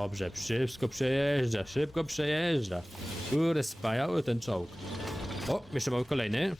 Dobrze, wszystko przejeżdża, szybko przejeżdża. Kurde, spajały ten czołg. O, jeszcze mamy kolejny.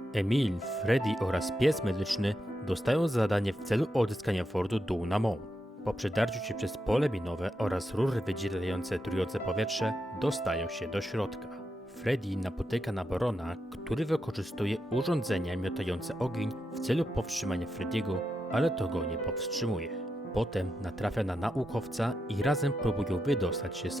Emil, Freddy oraz pies medyczny dostają zadanie w celu odzyskania fortu Dół na Mont. Po przedarciu się przez pole minowe oraz rury wydzielające trujące powietrze dostają się do środka. Freddy napotyka na Barona, który wykorzystuje urządzenia miotające ogień w celu powstrzymania Freddy'ego, ale to go nie powstrzymuje. Potem natrafia na naukowca i razem próbują wydostać się z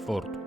fortu.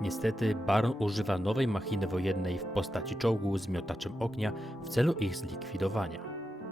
Niestety Baron używa nowej machiny wojennej w postaci czołgu z miotaczem ognia w celu ich zlikwidowania.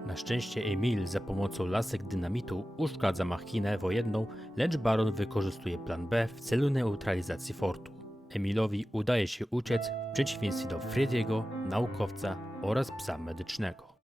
Na szczęście Emil za pomocą lasek dynamitu uszkadza machinę wojenną, lecz Baron wykorzystuje plan B w celu neutralizacji fortu. Emilowi udaje się uciec w przeciwieństwie do Frediego, naukowca oraz psa medycznego.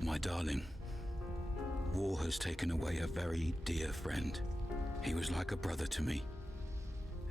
My darling, war has taken away a very dear friend. He was like a brother to me,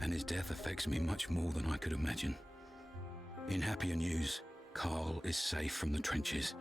and his death affects me much more than I could imagine. In happier news, Carl is safe from the trenches,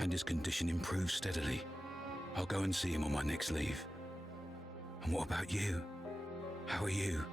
and his condition improves steadily. I'll go and see him on my next leave. And what about you? How are you?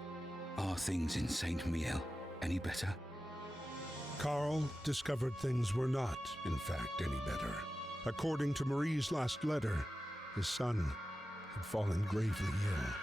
Are things in Saint Miel any better? Carl discovered things were not, in fact, any better. According to Marie's last letter, his son had fallen gravely ill.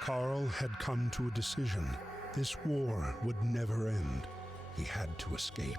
Carl had come to a decision. This war would never end. He had to escape.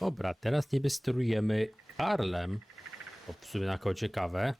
Dobra, teraz niby sterujemy Karlem. To w sumie na koło ciekawe.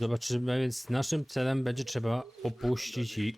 Zobaczymy, więc naszym celem będzie trzeba opuścić i...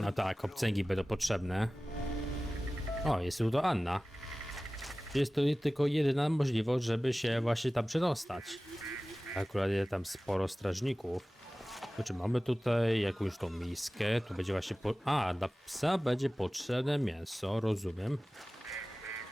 No tak, obcęgi będą potrzebne. O, jest tu to Anna. Jest to tylko jedyna możliwość, żeby się właśnie tam przedostać. Akurat jest tam sporo strażników. Znaczy mamy tutaj jakąś tą miskę, tu będzie właśnie po... A, dla psa będzie potrzebne mięso, rozumiem.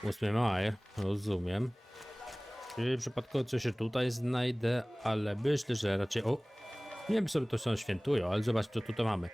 8 maj, rozumiem. Czyli przypadkowo coś się tutaj znajdę, ale myślę, że raczej... O! Nie wiem, sobie to są świętują, ale zobacz, co tutaj mamy.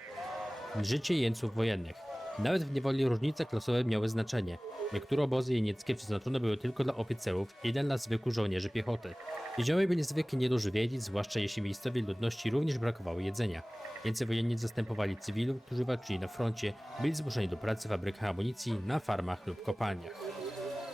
Życie jeńców wojennych. Nawet w niewoli różnice klasowe miały znaczenie. Niektóre obozy jenieckie przeznaczone były tylko dla oficerów, jeden dla zwykłych żołnierzy piechoty. Więźniowie byli zwykle niedożywieni, zwłaszcza jeśli miejscowej ludności również brakowało jedzenia. Więcej wojenni zastępowali cywilów, którzy walczyli na froncie, byli zmuszeni do pracy w fabrykach amunicji, na farmach lub kopalniach.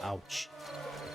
Auć.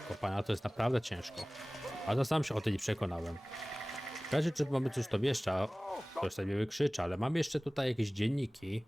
Kopalnia to jest naprawdę ciężko. A to sam się o tym nie przekonałem. W razie czy mamy coś to jeszcze, ktoś sobie wykrzycza, ale mam jeszcze tutaj jakieś dzienniki.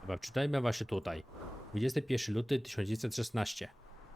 Chyba czytajmy właśnie tutaj. 21 luty 1916.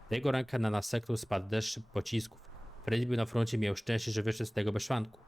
Tego ranka na nasz sektor spadł deszcz pocisków. Freddy był na froncie miał szczęście, że wyszedł z tego bez szwanku.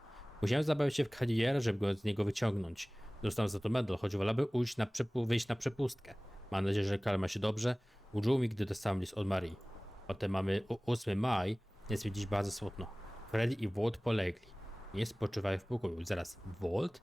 Musiałem zabawić się w karierę, żeby go z niego wyciągnąć. Dostał za to medal, choć wolałby ujść na wyjść na przepustkę. Mam nadzieję, że Karl ma się dobrze. Użył mi, gdy dostałem list od Marii. Potem mamy o- 8 maj, jest mi dziś bardzo smutno. Freddy i Walt polegli. Nie spoczywają w pokoju. Zaraz, Walt?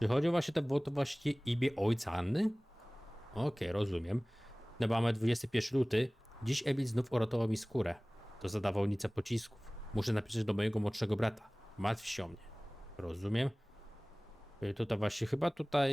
Czy chodzi o właśnie ten Walt właśnie imię ojca Anny? Okej, rozumiem. No mamy 21 luty. Dziś Emil znów uratował mi skórę. To zadawałnica pocisków. Muszę napisać do mojego młodszego brata. Martw się o mnie. Rozumiem. Y, Tutaj właśnie chyba tutaj...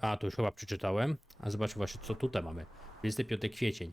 A, to już chyba przeczytałem. A zobaczmy właśnie co tutaj mamy. 25 kwiecień.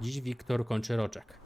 Dziś Wiktor kończy roczek.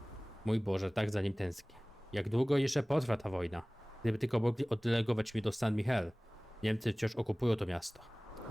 Mój Boże, tak za nim tęsknię. Jak długo jeszcze potrwa ta wojna? Gdyby tylko mogli oddelegować mnie do San Michel. Niemcy wciąż okupują to miasto.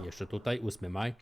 Jeszcze tutaj, 8 maj.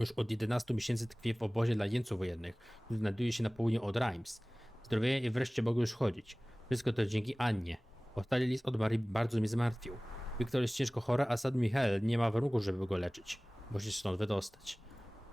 Już od 11 miesięcy tkwię w obozie dla jeńców wojennych, który znajduje się na południu od Reims. Zdrowieję i wreszcie mogę już chodzić. Wszystko to dzięki Annie. Ostatni list od Marii bardzo mnie zmartwił. Wiktor jest ciężko chory, a Sad Michael nie ma warunków, żeby go leczyć. Musi się stąd wydostać.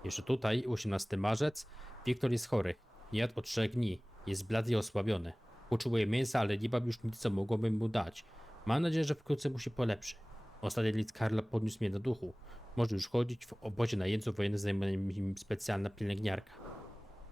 Jeszcze tutaj, 18 marzec, Wiktor jest chory. Nie jadł od 3 dni. Jest blady i osłabiony. Potrzebuje mięsa, ale nie mam już nic, co mogłabym mu dać. Mam nadzieję, że wkrótce mu się polepszy. Ostatni list Karla podniósł mnie na duchu. Może już chodzić w obozie najemców wojennych zajmuje nim specjalna pielęgniarka.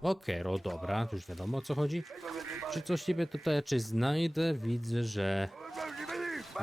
Okej, okay, dobra, to już wiadomo o co chodzi. Czy coś niby tutaj czy znajdę? Widzę, że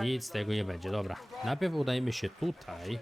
nic z tego nie będzie. Dobra, najpierw udajmy się tutaj.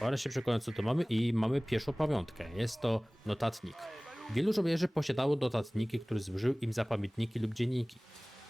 Ale się przekonać, co tu mamy i mamy pierwszą pamiątkę. Jest to notatnik. Wielu żołnierzy posiadało notatniki, które służyły im za pamiętniki lub dzienniki.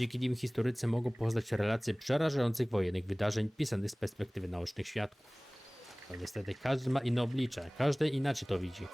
Dzięki nim historycy mogą poznać relacje przerażających wojennych wydarzeń pisanych z perspektywy naocznych świadków. No niestety każdy ma inne oblicze, każdy inaczej to widzi.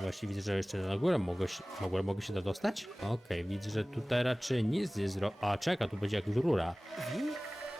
Właśnie widzę, że jeszcze na górę mogę się, mogę, mogę się dostać? Okej, widzę, że tutaj raczej nic nie zro... A, czeka, tu będzie jakaś rura.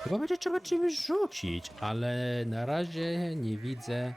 Chyba będzie trzeba czymś rzucić, ale na razie nie widzę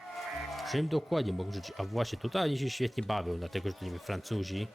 czym dokładnie mogę rzucić. A właśnie tutaj oni się świetnie bawią, dlatego że to niby Francuzi.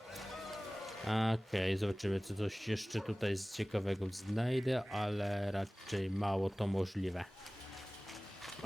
Okej, zobaczymy co coś jeszcze tutaj z ciekawego znajdę, ale raczej mało to możliwe.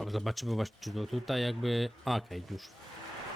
Zobaczymy właśnie, czy to tutaj jakby... Okej, już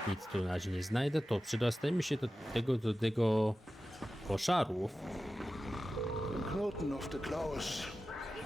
nic tu na razie nie znajdę, to przedostajemy się do tego, do tego koszarów. Knoten auf der Klaus.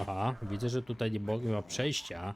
Aha, widzę, że tutaj nie ma przejścia.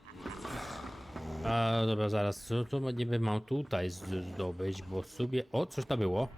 A dobra, zaraz, co to niby mam tutaj zdobyć, bo sobie... O, coś tam było.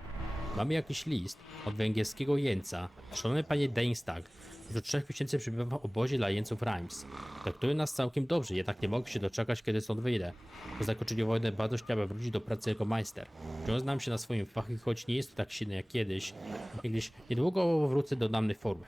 Mamy jakiś list od węgierskiego jeńca. Szanowny panie Deinstag, od trzech miesięcy przebywam w obozie dla jeńców Reims. Traktują nas całkiem dobrze, jednak nie mogę się doczekać, kiedy stąd wyjdę. Po zakończeniu wojny bardzo chciałbym wrócić do pracy jako majster. Wciąż znam się na swoim fachu, choć nie jest to tak silny jak kiedyś. Kiedyś niedługo wrócę do dawnej formy.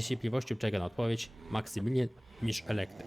Z cierpliwością czeka na odpowiedź Maksymilian niż elektryk.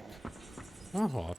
Oho.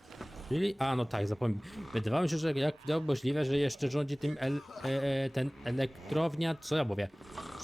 Czyli, a no tak, zapomniałem. Wydawało mi się, że jak to możliwe, że jeszcze rządzi tym el, e, e, ten elektrownia, co ja mówię,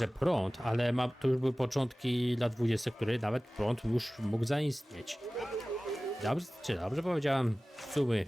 że prąd, ale ma, to już były początki lat 20, który nawet prąd już mógł zaistnieć. Dobrze, czy dobrze powiedziałem? W sumie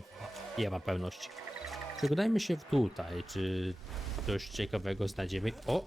nie ma pewności. Przeglądajmy się tutaj, czy coś ciekawego znajdziemy. O,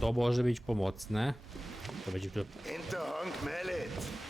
to może być pomocne. To będzie.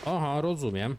Aha, rozumiem.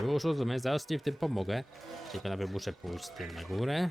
Już rozumiem, zaraz ci w tym pomogę. Tylko nawet muszę pójść z tym na górę.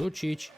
Rzucić.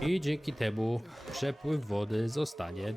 I dzięki temu przepływ wody zostanie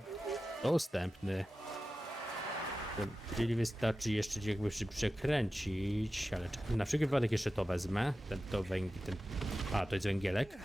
dostępny. Czyli wystarczy jeszcze jakby się przekręcić, ale na wszelki wypadek jeszcze to wezmę. Ten, to węgiel, ten... A, to jest węgielek.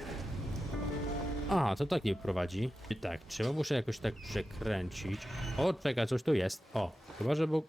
A, to tak nie prowadzi. I tak, trzeba muszę jakoś tak przekręcić. O, czekaj, coś tu jest. O, chyba, że bo...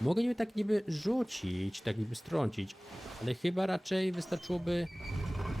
Mogę niby tak niby rzucić, tak niby strącić, ale chyba raczej wystarczyłoby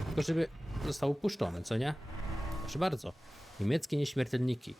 tylko, żeby zostało puszczone, co nie? Proszę bardzo. Niemieckie nieśmiertelniki.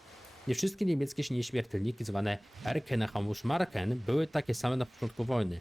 Nie wszystkie niemieckie nieśmiertelniki zwane Erkenhamuschmarken były takie same na początku wojny.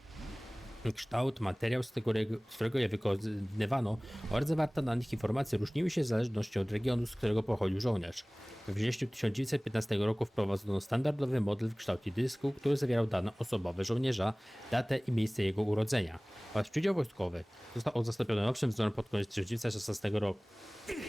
Kształt, materiał, z, tego, z którego je wykonywano oraz zawarte na nich informacje różniły się w zależności od regionu, z którego pochodził żołnierz. We wrześniu 1915 roku wprowadzono standardowy model w kształcie dysku, który zawierał dane osobowe żołnierza, datę i miejsce jego urodzenia. Oraz przydział wojskowy został on zastąpiony nowszym wzorem pod koniec 1916 roku.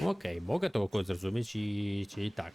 Okej, mogę to około zrozumieć i czyli tak.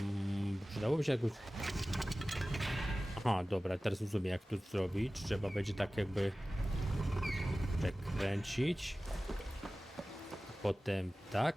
Mm, przydałoby się jakoś Aha, dobra, teraz rozumiem jak to zrobić. Trzeba będzie tak jakby przekręcić. Potem tak.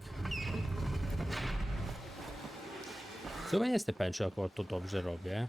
Sumie nie jestem pewien, czy to dobrze robię.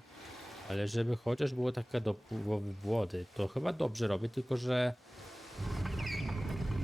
Ale żeby chociaż było taka do połowy wody, to chyba dobrze robię, tylko że...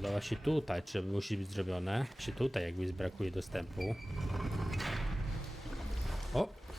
No właśnie tutaj, czy musi być zrobione. Się tutaj jakby brakuje dostępu.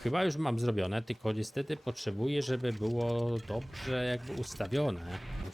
Chyba już mam zrobione, tylko niestety potrzebuję, żeby było dobrze jakby ustawione.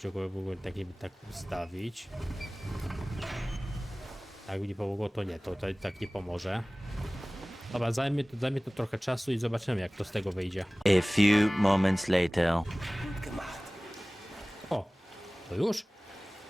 Go było tak, tak ustawić. Jak nie pomogło, to nie, to, to tak nie pomoże. Dobra, zajmie to, zajmie to trochę czasu i zobaczymy jak to z tego wyjdzie. A few moments later. O, to już?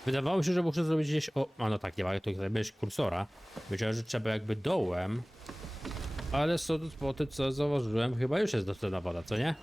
Wydawało mi się, że muszę zrobić gdzieś o... A no tak, nie ma tutaj będziesz kursora. Myślałem, że trzeba jakby dołem. Ale sądząc po tym, co zauważyłem, chyba już jest dostępna woda, co nie?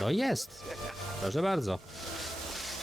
No jest! Proszę bardzo.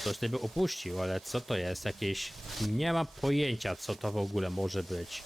Ktoś by upuścił, ale co to jest? Jakieś... Nie mam pojęcia, co to w ogóle może być.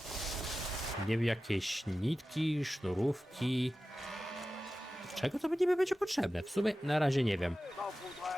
Nie wiem, jakieś nitki, sznurówki... Czego to niby będzie potrzebne? W sumie na razie nie wiem.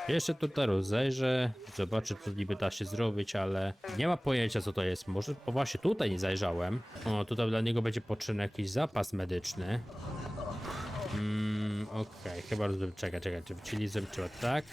Jeszcze tutaj rozejrzę, zobaczę co niby da się zrobić, ale nie ma pojęcia co to jest. Może, o właśnie tutaj nie zajrzałem. O, tutaj dla niego będzie potrzebny jakiś zapas medyczny. Mm, okej, chyba rozumiem, czekaj, czekaj, czy czyli zrobić trzeba tak.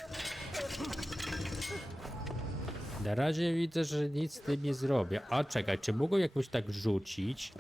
Na razie widzę, że nic z tym nie zrobię. A czekaj, czy mogą jakoś tak rzucić?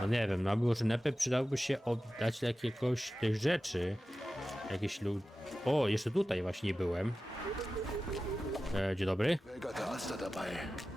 No nie wiem, no może najpierw przydałoby się oddać jakiegoś tych rzeczy. Jakieś lud... O, jeszcze tutaj właśnie byłem. E, dzień dobry.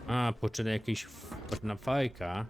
A, poczyna jakiś f- na fajka.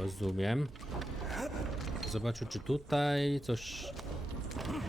Rozumiem. Zobaczę, czy tutaj coś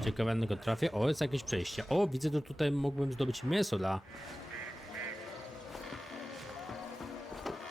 ciekawego trafię. O, jest jakieś przejście. O, widzę, że tutaj mógłbym zdobyć mięso dla...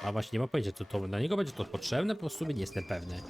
A właśnie, nie mam pojęcia, co to dla niego będzie to potrzebne, po prostu nie jestem pewny.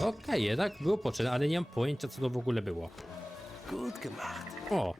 Okej, jednak było potrzebne, ale nie mam pojęcia, co to w ogóle było. Gut gemacht. O,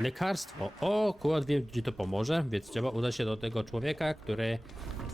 lekarstwo. O, akurat wiem, gdzie to pomoże, więc trzeba udać się do tego człowieka, który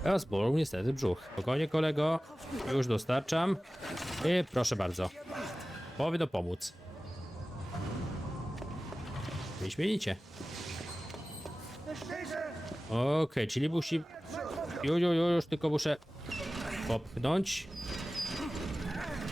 rozbolał niestety brzuch. Spokojnie, kolego, już dostarczam. I proszę bardzo. Powinno pomóc. Wyśmienicie. Okej, czyli musi... Już, już, już, tylko muszę popchnąć.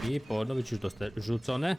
I powinno być już rzucone.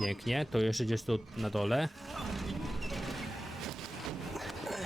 Pięknie, to jeszcze gdzieś tu na dole.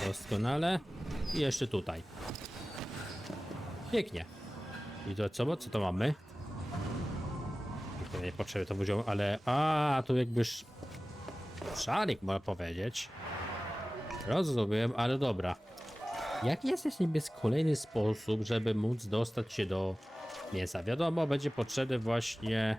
Doskonale. I jeszcze tutaj. Pięknie. I to co, co to mamy? Nie potrzeby to poziom, ale... A, tu jakbyś... Szalik, można powiedzieć. Rozumiem, ale dobra. Jaki jest niby kolejny sposób, żeby móc dostać się do mięsa? Wiadomo, będzie potrzebny właśnie...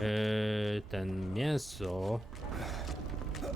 Yy, ten mięso.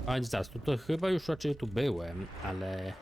A nie zaraz, tu to chyba już raczej tu byłem, ale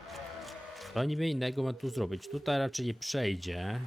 to niby innego mam tu zrobić. Tutaj raczej nie przejdzie.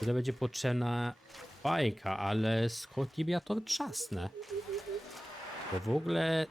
Tutaj będzie potrzebna fajka, ale skąd niby ja to trzasnę? Bo w ogóle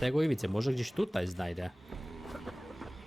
tego nie widzę. Może gdzieś tutaj znajdę.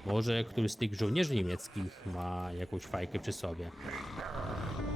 Może któryś z tych żołnierzy niemieckich ma jakąś fajkę przy sobie.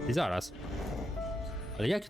I zaraz. Ale jak?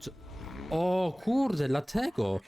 O kurde, dlatego.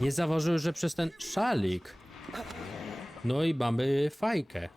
Nie zauważyłem, że przez ten szalik. No i mamy fajkę.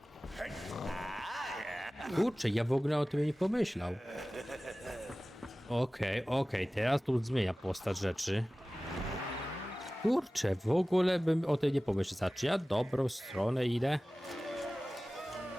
Kurczę, ja w ogóle o tym nie pomyślał. Okej, okej, teraz tu zmienia postać rzeczy. Kurczę, w ogóle bym o tym nie pomyślał. Znaczy, ja dobrą stronę idę.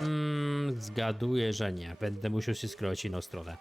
Mm, zgaduję, że nie. Będę musiał się skroić inną stronę.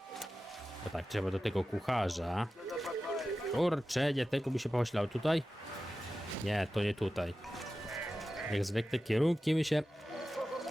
No tak, trzeba do tego kucharza. Kurczę, nie tego mi się pomyślał. Tutaj? Nie, to nie tutaj. Jak zwykle kierunki mi się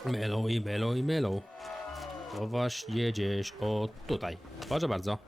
mylą i mylą i mylą. To właśnie gdzieś o tutaj. Proszę bardzo.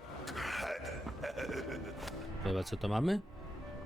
Dobra, co to mamy?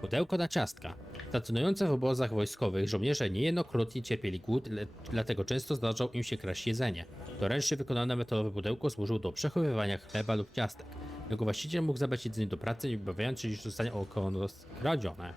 Pudełko na ciastka. Stacjonujące w obozach wojskowych żołnierze niejednokrotnie cierpieli głód, dlatego często zdarzał im się kraść jedzenie. To ręcznie wykonane metalowe pudełko służyło do przechowywania chleba lub ciastek. Jego właściciel mógł zabrać jedzenie do pracy, nie obawiając się, iż zostanie ono skradzione.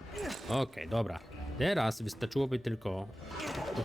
Okej, dobra. Teraz wystarczyłoby tylko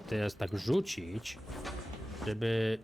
teraz tak rzucić, żeby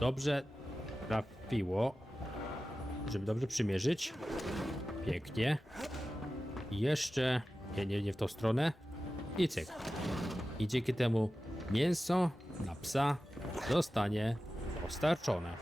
dobrze trafiło, żeby dobrze przymierzyć. Pięknie. Jeszcze, nie, nie, nie w tą stronę. I cyk. I dzięki temu mięso na psa zostanie dostarczone.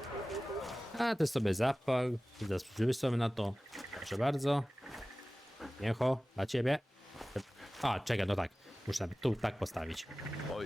A ty sobie zapal, zasłużymy sobie na to. Proszę bardzo. Mięcho, dla ciebie. A, czekaj, no tak. Muszę nawet tu tak postawić.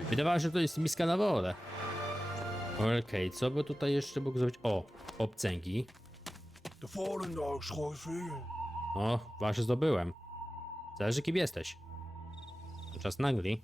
Wydawało się, że to jest miska na wodę. Okej, co by tutaj jeszcze mógł zrobić? O, obcęgi. De Volendam schoonvuur. O, właśnie zdobyłem. Zależy kim jesteś. Czas nagli.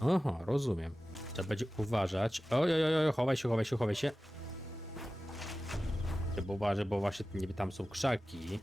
Aha, rozumiem. Trzeba będzie uważać. Oj, oj, oj, chowaj się, chowaj się, chowaj się. Trzeba uważać, bo właśnie niby tam są krzaki.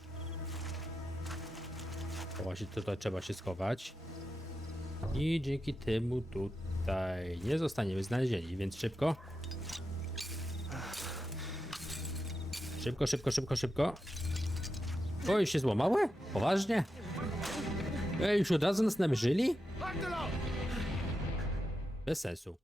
To właśnie tutaj trzeba się schować. I dzięki temu tutaj nie zostaniemy znalezieni, więc szybko. Szybko, szybko, szybko, szybko. Oj, się złamały? Poważnie? Ej, już od razu nas namierzyli? Bez sensu.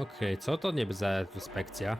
Okej, co to niby za inspekcja?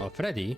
O, Freddy?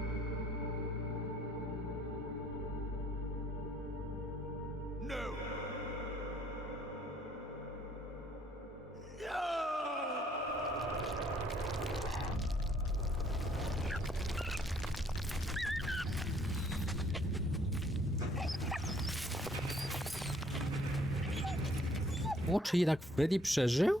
O, czy jednak Freddy przeżył?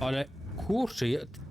Ale kurczę,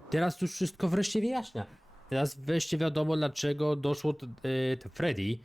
teraz już wszystko wreszcie wyjaśnia. Teraz wreszcie wiadomo, dlaczego doszło y, t- Freddy.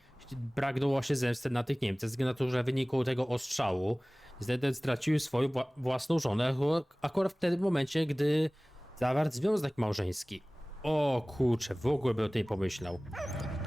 Pragnął się zemsty na tych Niemcach, ze na to, że w wyniku tego ostrzału niestety stracił swoją wła- własną żonę, akurat w tym momencie, gdy zawarł związek małżeński. O kurczę, w ogóle bym o tym pomyślał.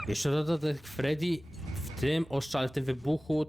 Jeszcze do tego Freddy w tym ostrzale, w tym wybuchu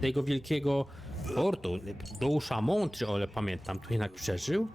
tego wielkiego portu, do Chamon, czy ole pamiętam, tu jednak przeżył?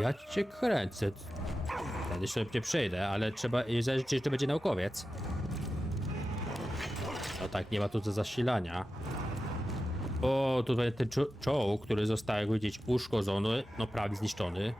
Ja cię kręcę. Wtedy nie przejdę, ale trzeba, czy jeszcze będzie naukowiec. No tak, nie ma tu do zasilania. O, tutaj ten czo- czołg, który został, jak widzieć, uszkodzony, no prawie zniszczony.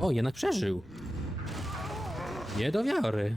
O, jednak przeżył. Nie do wiary.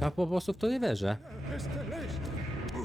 Ja po prostu w to nie wierzę.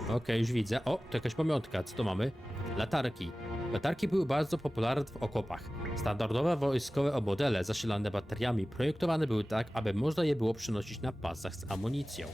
Okej, już widzę. O, to jakaś pamiątka. Co to mamy? Latarki. Latarki były bardzo popularne w okopach. Standardowe wojskowe modele zasilane bateriami projektowane były tak, aby można je było przynosić na pasach z amunicją.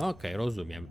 Okej, rozumiem.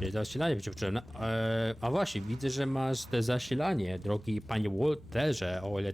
Nie zasilanie potrzebne. Eee, a właśnie, widzę, że masz te zasilanie, drogi panie Walterze, o ile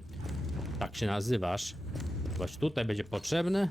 tak się nazywasz. Właśnie tutaj będzie potrzebne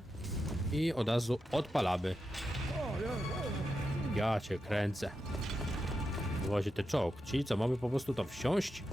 i od razu odpalamy. Ja cię kręcę. Właśnie ten czołg. Czyli co, mamy po prostu to wsiąść?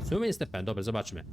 W sumie jest TP, dobra, zobaczmy.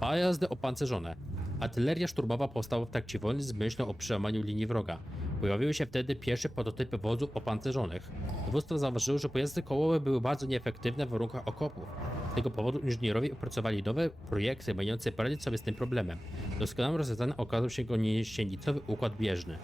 Pojazdy opancerzone. Artyleria szturmowa powstała w trakcie wojny z myślą o przełamaniu linii wroga. Pojawiły się wtedy pierwsze prototypy wozów opancerzonych. Dowództwo zauważyło, że pojazdy kołowe były bardzo nieefektywne w warunkach okopów. Z tego powodu inżynierowie opracowali nowe projekty mające poradzić sobie z tym problemem. Doskonałym rozwiązaniem okazał się go nieścienicowy układ bieżny.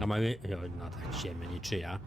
A mamy, o, no tak, ziemia niczyja.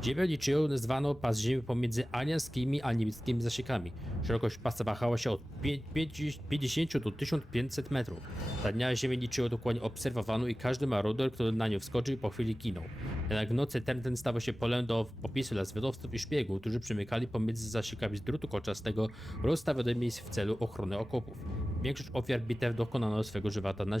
Ziemię niczyją zwano pas ziemi pomiędzy anielskimi a niemieckimi zasiekami. Szerokość pasa wahała się od pię- pięćdziesięciu- 50 do 1500 metrów. Ta dnia ziemię niczyją dokładnie obserwowano i każdy maruder, który na nią wskoczył, po chwili ginął. Jednak w nocy ten, ten stawał się polem do popisu dla zwiadowców i szpiegów, którzy przemykali pomiędzy zasiekami z drutu kolczastego rozstawionymi w celu ochrony okopów. Większość ofiar bitew dokonano swego żywota na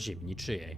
ziemi niczyjej.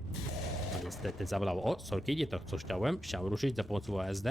A niestety zabolało. O, sorki, nie to co chciałem. Chciałem ruszyć za pomocą ASD.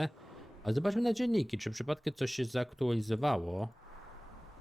Ale zobaczmy na dzienniki, czy przypadkiem coś się zaktualizowało.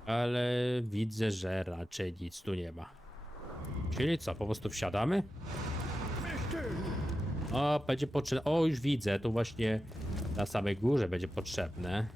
Ale widzę, że raczej nic tu nie ma. Czyli co, po prostu wsiadamy? O, będzie potrzebne. O, już widzę, tu właśnie na samej górze będzie potrzebne.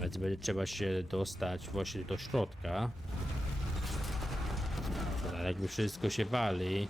Więc będzie trzeba się dostać właśnie do środka. Ale jakby wszystko się wali.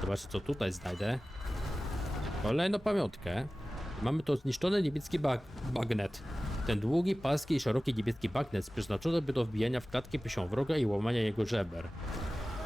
Zobaczcie, co tutaj znajdę. Kolejną pamiątkę. Mamy tu zniszczony niemiecki bag bagnet. Ten długi, paski i szeroki niemiecki bagnet przeznaczony by do wbijania w klatkę pysią wroga i łamania jego żeber.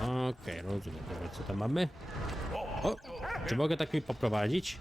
Okej, rozumiem. Dobra, co tam mamy? O, czy mogę tak mi poprowadzić?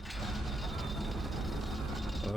Eee,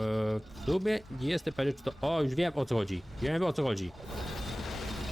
w sumie nie jestem pewien, czy to... O, już wiem o co chodzi. Wiem o co chodzi.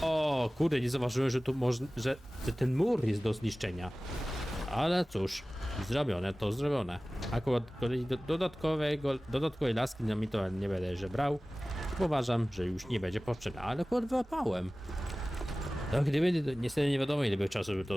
O, kurde, nie zauważyłem, że tu można, że ten mur jest do zniszczenia. Ale cóż, zrobione to zrobione. Akurat dodatkowego, dodatkowej laski na mi to nie będę że brał. Uważam, że już nie będzie potrzebne, ale akurat wyłapałem. No, gdyby, niestety nie wiadomo ile by czasu by to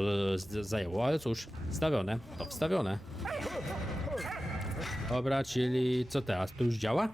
zajęło, ale cóż, wstawione, to wstawione. Dobra, czyli co teraz? To już działa?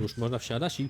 Już można wsiadać i...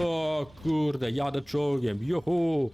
O kurde, jadę czołgiem, juhu!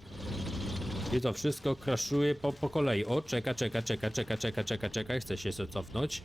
I to wszystko kraszuje po, po kolei. O, czeka, czeka, czeka, czeka, czeka, czeka, czeka. Chce się cofnąć.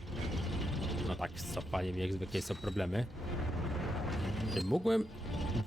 No tak, z cofaniem jak zwykle są problemy. Czy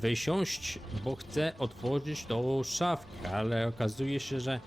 wysiąść, bo chcę otworzyć tą szafkę, ale okazuje się, że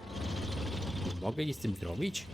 mogę nic z tym zrobić.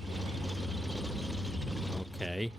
Okej.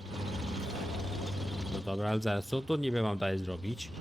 No dobra, ale zaraz, co tu niby mam dalej zrobić?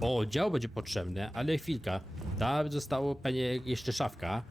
O, dział będzie potrzebny, ale chwilka. Tam zostało pewnie jeszcze szafka.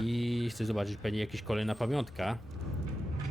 I chcę zobaczyć pewnie jakaś kolejna pamiątka.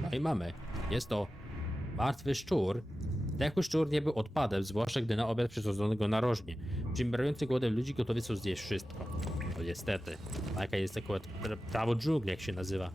No i mamy. Jest to martwy szczur. Ten szczur nie był odpadem, zwłaszcza gdy na obiad przysadzono go narożnie. Przymierający głodem ludzi gotowi są zjeść wszystko. No niestety. Taka jest akurat pra- prawo dżungli, jak się nazywa.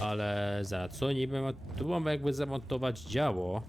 Ale za co niby ma... Tu mamy jakby zamontować działo.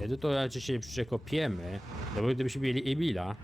Kiedy to raczej się przekopiemy, no bo gdybyśmy mieli Emila.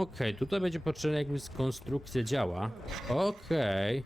Okej, tutaj będzie potrzebna jakby konstrukcja działa. Okej.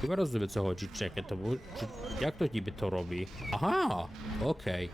Chyba rozumiem co chodzi. Czekaj, to. Czy, jak to niby to robi? Aha! Okej.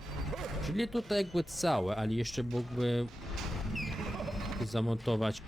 Czyli tutaj jakby całe, ale jeszcze mógłby zamontować.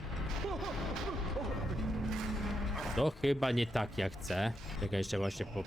To chyba nie tak jak chcę. Czekaj, jeszcze właśnie pop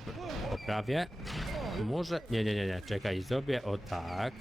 poprawię. Może... Nie, nie, nie, nie. Czekaj, zrobię o tak.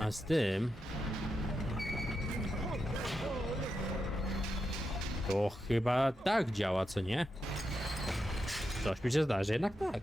A z tym... To chyba tak działa, co nie? Coś mi się zdarzy, jednak tak.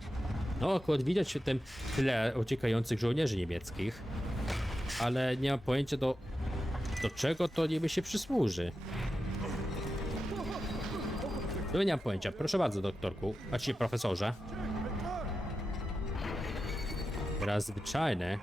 No, akurat widać ten tyle uciekających żołnierzy niemieckich. Ale nie mam pojęcia do... Do czego to niby się przysłuży. No nie mam pojęcia. Proszę bardzo, doktorku. Ci profesorze. Raz zwyczajne.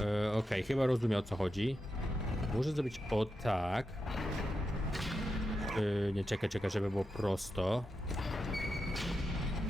E, Okej, chyba rozumiem o co chodzi. Muszę zrobić o tak. E, nie czekaj, czekaj, żeby było prosto.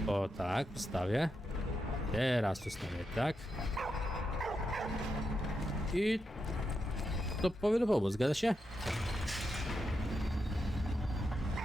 O tak, wstawię. Teraz ustawię tak. I to powinno zgadza się?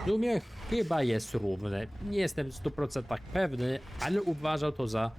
W sumie chyba jest równe. Nie jestem w 100% pewny, ale uważał to za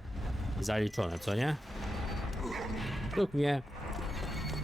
zaliczone, co nie? Według mnie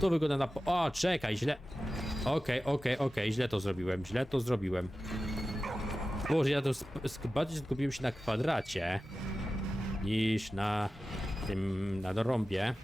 to wygląda na... po- O, czekaj, źle... Okej, okej, okej, źle to zrobiłem, źle to zrobiłem. Boże, ja to bardziej skupiłem się na kwadracie niż na tym, na rąbie.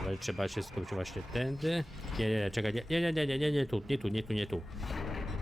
Ale trzeba się skupić właśnie tędy. Nie, nie, nie, czekaj, nie, nie, nie, nie, nie, nie, tu, nie tu, nie tu, nie tu.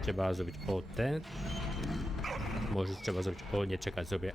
Trzeba zrobić o ten. Może trzeba zrobić o nie, czekaj, zrobię.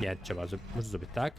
Nie, trzeba może zrobić tak.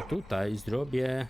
A tutaj zrobię...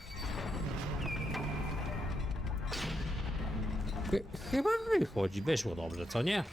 Chy- Chyba wychodzi, wyszło dobrze, co nie?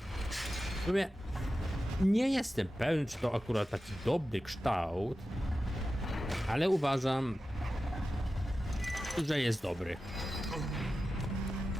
W sumie nie jestem pewien, czy to akurat taki dobry kształt, ale uważam, że jest dobry.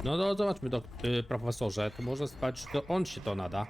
No to zobaczmy, do, y, profesorze, to może spać, czy to on się to nada.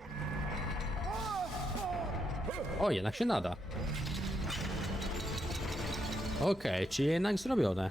O, jednak się nada. Okej, czyli jednak zrobione.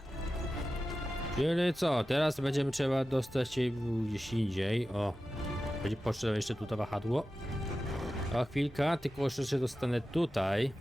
Czyli co, teraz będziemy trzeba dostać jej gdzieś indziej. O, będzie potrzebne jeszcze tu to wahadło. A chwilka, tylko jeszcze się dostanę tutaj.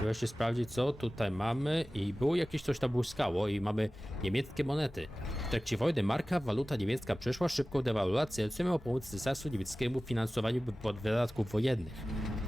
Wreszcie sprawdzić co tutaj mamy i było jakieś coś tam błyskało i mamy niemieckie monety. W trakcie wojny marka, waluta niemiecka przeszła szybką dewaluację, co miało pomóc cesarstwu niemieckiemu w finansowaniu wydatków wojennych.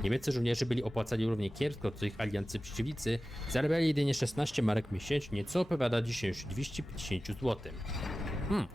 Niemieccy żołnierze byli opłacani równie kiepsko, co ich aliancy przeciwnicy, zarabiali jedynie 16 marek miesięcznie, co odpowiada dzisiejszym 250 zł. Hmm,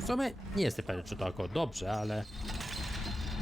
w sumie nie jestem pewien, czy to akurat dobrze, ale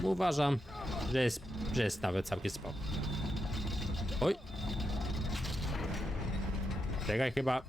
uważam, że jest, że jest nawet całkiem spoko. Oj. Czekaj, chyba...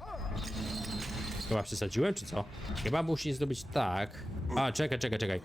Chyba przesadziłem, czy co? Chyba musi zrobić tak. A, czekaj, czekaj, czekaj.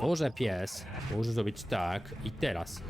Może pies może zrobić tak i teraz.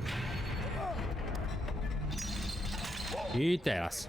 I teraz.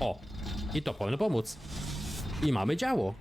O, i to powinno pomóc. I mamy działo.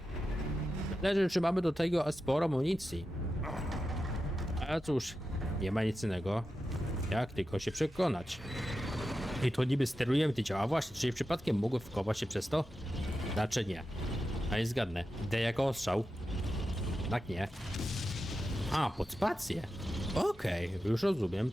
Leży, czy mamy do tego sporo amunicji. A cóż, nie ma nic innego, jak tylko się przekonać. I to niby sterujemy te działa. Właśnie, czyli przypadkiem mogły wkować się przez to? Znaczy nie. A nie zgadnę. D jako ostrzał. Tak nie. A, pod spację. Okej, już rozumiem.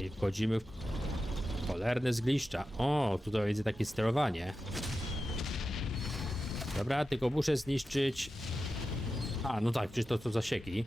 I wchodzimy w cholerne zgliszcza. O, tutaj widzę takie sterowanie. Dobra, tylko muszę zniszczyć... A, no tak, przecież to są zasieki.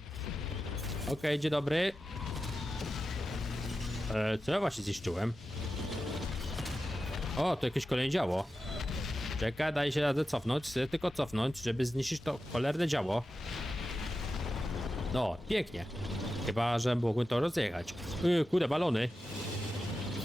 Okej, dzień dobry. E, co ja właśnie zniszczyłem? O, to jakieś kolejne działo. Czekaj, daj się radę cofnąć, chcę tylko cofnąć, żeby zniszczyć to cholerne działo. No, pięknie. Chyba, że mógłbym to rozjechać. Yy, kurde, balony.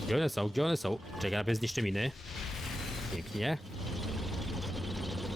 Gdzie one są? Gdzie one są? Czekaj, najpierw zniszczę miny. Pięknie.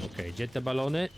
Okej, gdzie te balony?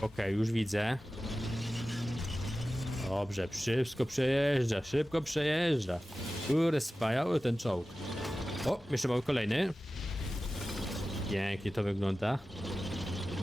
Okej, już widzę. Dobrze, wszystko przejeżdża, szybko przejeżdża. Kurde, spajały ten czołg. O, jeszcze mamy kolejny. Pięknie to wygląda.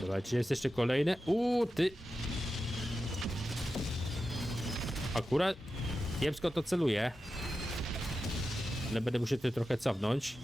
Zobaczcie, jest jeszcze kolejny. Uuu, ty. Akurat kiepsko to celuje. Ale będę musiał tutaj trochę cofnąć.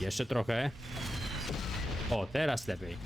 Jeszcze trochę. O, teraz lepiej.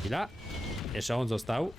Chwila. Jeszcze on został.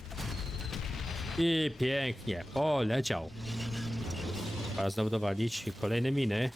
I pięknie, poleciał. A znowu dowalić kolejne miny.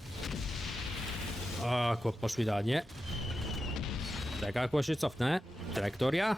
A, chłop poszły idealnie. Tak, jak się cofnę. Trajektoria.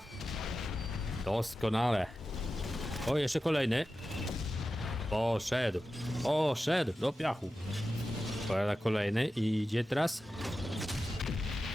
Doskonale. O, jeszcze kolejny. Poszedł. Poszedł do piachu. Pojada kolejny i idzie teraz.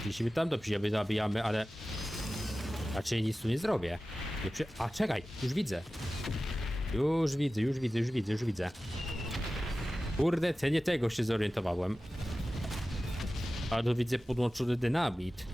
Jeśli my tam do przyjemy zabijamy, ale... Raczej nic tu nie zrobię. Nie przy... A, czekaj, już widzę. Już widzę, już widzę, już widzę, już widzę. Kurde, nie tego się zorientowałem. A tu widzę podłączony dynamit.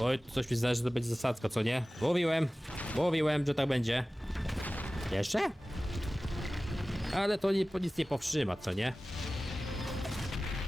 Oj, coś mi zdaje, że to będzie zasadzka, co nie? Mówiłem, mówiłem, że tak będzie. Jeszcze? Ale to nie, nic nie powstrzyma, co nie?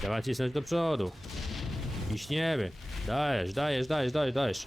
Trzeba cisnąć do przodu. Ciśniemy. Dajesz, dajesz, dajesz, dajesz, dajesz.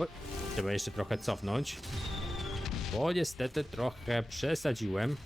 Oj, trzeba jeszcze trochę cofnąć. Bo niestety trochę przesadziłem.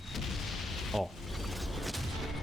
O.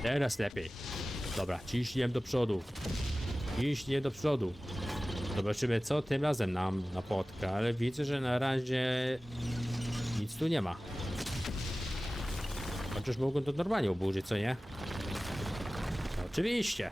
Teraz lepiej. Dobra, ciśniem do przodu. Ciśniem do przodu. Zobaczymy co tym razem nam napotka, ale widzę, że na razie nic tu nie ma. Chociaż mogą to normalnie oburzyć, co nie? Oczywiście.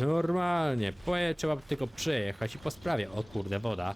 Normalnie. Poje, trzeba tylko przejechać i po sprawie. O kurde, woda.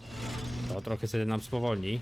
To trochę sobie nam spowolni.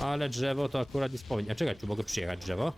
Ale drzewo to akurat nie spowolni. A czekaj, czy mogę przyjechać drzewo?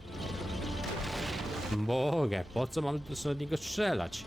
Mogę. Po co mam do niego strzelać?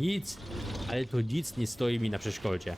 Nic. Ale to nic nie stoi mi na przeszkodzie.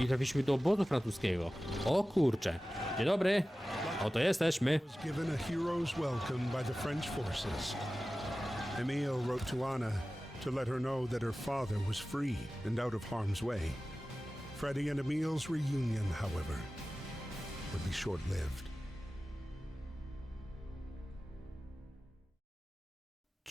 I trafiliśmy do obozu francuskiego. O kurcze. Dzień dobry. Oto jesteśmy. Emile wrote to Anna to let her know that her father was free and out of harm's way. Freddie and Emile's reunion, however, would be short lived.